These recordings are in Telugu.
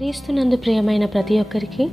క్రీస్తునందు ప్రియమైన ప్రతి ఒక్కరికి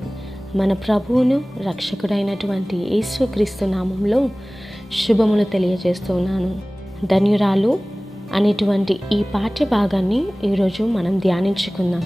మన ప్రభువును రక్షకుడైనటువంటి యేసుక్రీస్తు నామంలో శుభములు తెలియజేస్తున్నాను ధన్యురాలు అనేటువంటి ఈ పాఠ్య భాగాన్ని ఈరోజు మనం ధ్యానించుకుందాం.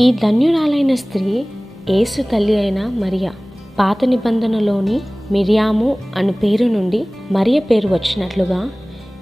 ఈ ధన్యురాలైన స్త్రీ యేసు తల్లి అయిన మరియా పాత నిబంధనలోని మిరియాము అను పేరు నుండి మరియ పేరు వచ్చినట్లుగా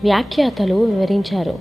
వ్యాఖ్యాతలు వివరించారు.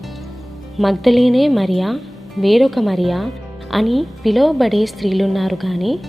మగ్ధలేనే మరియా వేరొక మరియా అని పిలువబడే స్త్రీలున్నారు కానీ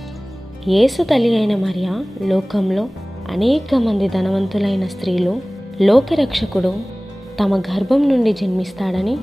యేసు తల్లి అయిన మరియా లోకంలో అనేక మంది ధనవంతులైన స్త్రీలు లోకరక్షకుడు తమ గర్భం నుండి జన్మిస్తాడని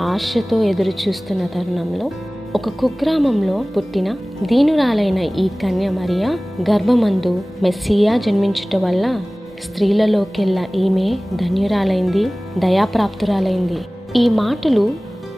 ఆశతో ఎదురు చూస్తున్న తరుణంలో ఒక కుగ్రామంలో పుట్టిన దీనురాలైన ఈ కన్య మరియా గర్భమందు మెస్సియా జన్మించుట వల్ల స్త్రీలలోకెల్లా ఈమె ధన్యురాలైంది దయాప్రాప్తురాలైంది. ఈ మాటలు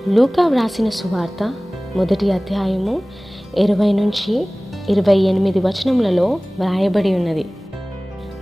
లూకా వ్రాసిన సువార్త మొదటి అధ్యాయము ఇరవై నుంచి ఇరవై ఎనిమిది వచనములలో వ్రాయబడి ఉన్నది.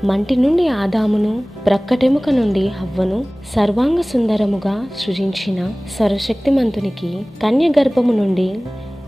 మంటి నుండి ఆదామును ప్రక్కటెముక నుండి హవ్వను సర్వాంగ సుందరముగా సృజించిన సర్వశక్తిమంతునికి కన్య గర్భము నుండి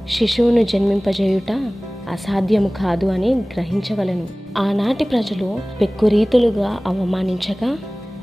శిశువును జన్మింపజేయుట అసాధ్యము కాదు అని గ్రహించవలను. ఆనాటి ప్రజలు పెక్కురీతులుగా అవమానించగా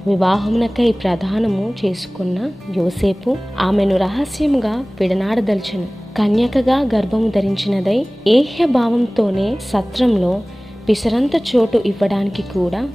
వివాహమునకై ప్రధానము చేసుకున్న యోసేపు ఆమెను రహస్యముగా విడనాడదల్చెను. కన్యకగా గర్భము ధరించినదై ఏహ్య భావంతోనే సత్రంలో పిసరంత చోటు ఇవ్వడానికి కూడా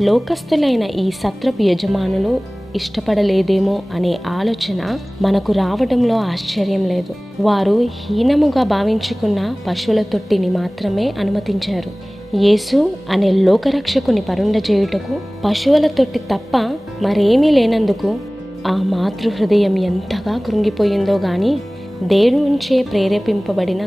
లోకస్తులైన ఈ సత్రపు యజమానులు ఇష్టపడలేదేమో అనే ఆలోచన మనకు రావడంలో ఆశ్చర్యం లేదు. వారు హీనముగా భావించుకున్న పశువుల తొట్టిని మాత్రమే అనుమతించారు. యేసు అనే లోకరక్షకుని పరుండజేయుటకు పశువుల తొట్టి తప్ప మరేమీ లేనందుకు ఆ మాతృహృదయం ఎంతగా కృంగిపోయిందో గాని నుంచే ప్రేరేపింపబడిన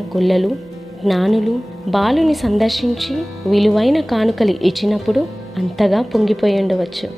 గుల్లలు జ్ఞానులు బాలుని సందర్శించి విలువైన కానుకలు ఇచ్చినప్పుడు అంతగా పొంగిపోయి ఉండవచ్చు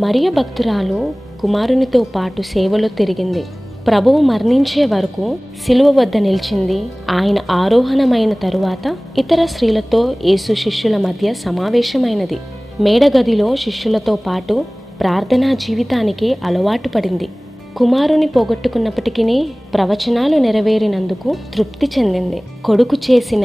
మరియ భక్తురాలు కుమారునితో పాటు సేవలో తిరిగింది. ప్రభువు మరణించే వరకు శిలువ వద్ద నిలిచింది. ఆయన ఆరోహణమైన తరువాత ఇతర స్త్రీలతో యేసు శిష్యుల మధ్య సమావేశమైనది. మేడగదిలో శిష్యులతో పాటు ప్రార్థనా జీవితానికి అలవాటు పడింది. కుమారుని పోగొట్టుకున్నప్పటికీ ప్రవచనాలు నెరవేరినందుకు తృప్తి చెందింది. కొడుకు చేసిన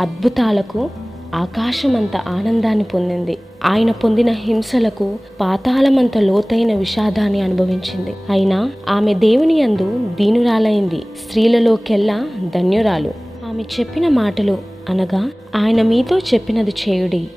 అద్భుతాలకు ఆకాశమంత ఆనందాన్ని పొందింది. ఆయన పొందిన హింసలకు పాతాళమంత లోతైన విషాదాన్ని అనుభవించింది. అయినా ఆమె దేవుని యందు దీనురాలైంది. స్త్రీలలోకెల్లా ధన్యురాలు. ఆమె చెప్పిన మాటలు అనగా ఆయన మీతో చెప్పినది చేయుడి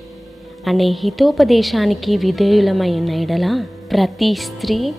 అనే హితోపదేశానికి విధేయులమైన ఎడల ప్రతి స్త్రీ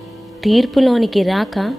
తీర్పులోనికి రాక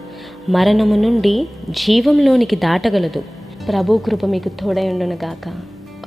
మరణము నుండి జీవంలోనికి దాటగలదు. ప్రభు కృప మీకు తోడై ఉండునుగాక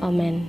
ఆమెన్.